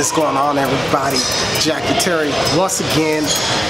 What is going on everybody? Jackie Terry once again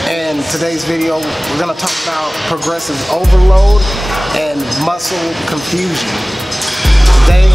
and today's video we're going to talk about progressive overload and muscle confusion. Today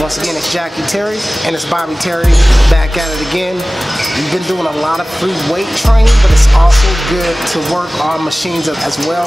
once again, it's Jackie Terry and it's Bobby Terry back at it again. We've been doing a lot of free weight training, but it's also good to work on machines as well.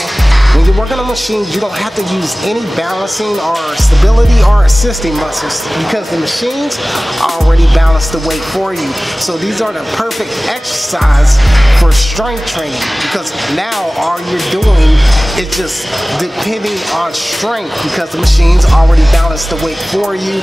When you're working on machines, you don't have to use any balancing or stability or assisting muscles because the machines are already balance the weight for you. So these are the perfect exercise for strength training because now all you're doing is just depending on strength because the machines already balance the weight for you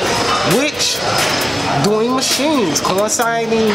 which doing machines, coinciding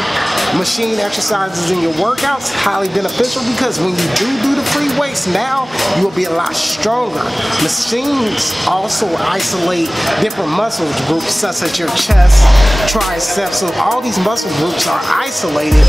machine exercises in your workouts, highly beneficial because when you do do the free weights now, you will be a lot stronger. Machines also isolate different muscle groups such as your chest, triceps, so all these muscle groups are isolated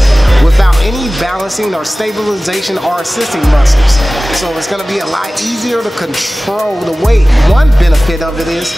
without any balancing or stabilization or assisting muscles. So it's going to be a lot easier to control the weight. One benefit of it is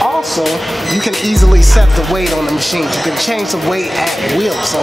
also you can easily set the weight on the machines. You can change the weight at will. So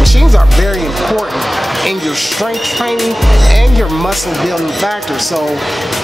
machines are very important in your strength training and your muscle building factor. So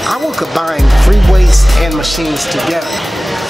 I will combine free weights and machines together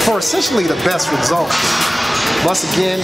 for essentially the best results. Once again,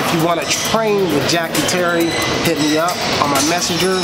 if you want to train with Jackie Terry, hit me up on my messenger.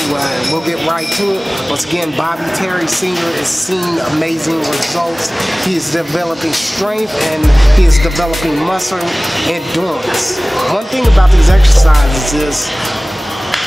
We'll get right to it. Once again, Bobby Terry Sr. is seeing amazing results. He is developing strength and he is developing muscle endurance. One thing about these exercises is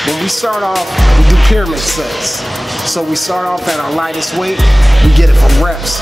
when we start off, we do pyramid sets. So we start off at our lightest weight, we get it for reps.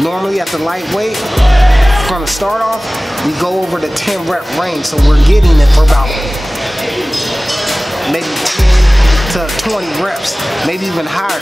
Normally at the lightweight, from the start off, we go over the 10 rep range. So we're getting it for about maybe 10 to 20 reps, maybe even higher.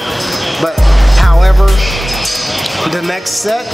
But however, the next set,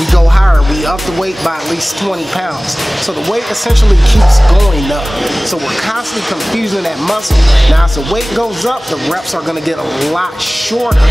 we go higher. We up the weight by at least 20 pounds. So the weight essentially keeps going up. So we're constantly confusing that muscle. Now as the weight goes up, the reps are gonna get a lot shorter.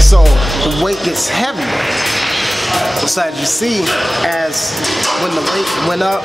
So the weight gets heavier. As you see, as when the weight went up,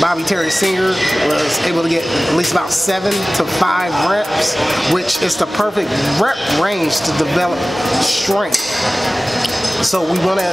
Bobby Terry Sr. was able to get at least about seven to five reps, which is the perfect rep range to develop strength. So we want to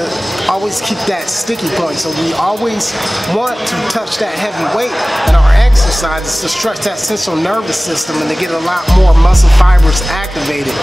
always keep that sticky point. So we always want to touch that heavy weight in our exercises to stretch that central nervous system and to get a lot more muscle fibers activated.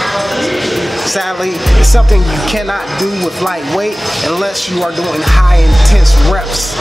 Sadly, it's something you cannot do with light weight unless you are doing high intense reps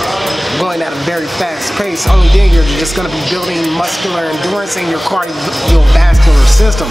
going at a very fast pace. Only then you're just going to be building muscular endurance in your cardiovascular system.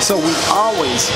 So we always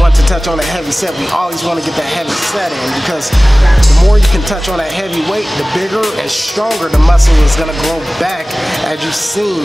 want to touch on a heavy set, we always want to get that heavy set in because the more you can touch on that heavy weight, the bigger and stronger the muscle is going to grow back as you've seen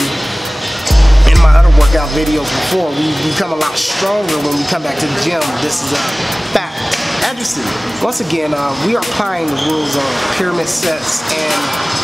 in my other workout videos before. We become a lot stronger when we come back to the gym. This is a fact. See, once again, uh, we are applying the rules of pyramid sets and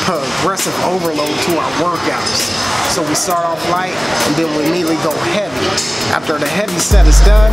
progressive overload to our workouts. So we start off light and then we immediately go heavy. After the heavy set is done,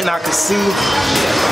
and I can see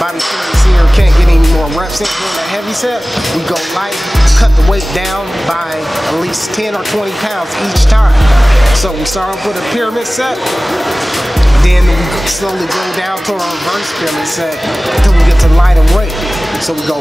Bobby Simmons here can't get any more reps in during the heavy set, we go light, cut the weight down by at least 10 or 20 pounds each time. So we start off with a pyramid set, then we slowly go down to a reverse pyramid set until we get to lighter weight. So we go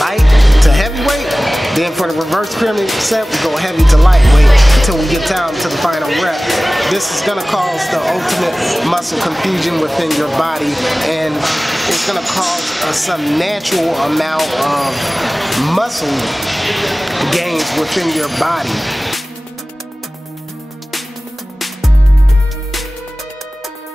light to heavyweight. Then for the reverse pyramid set, we go heavy to lightweight until we get down to the final rep. This is gonna cause the ultimate muscle confusion within your body and it's gonna cause uh, some natural amount of muscle gains within your body.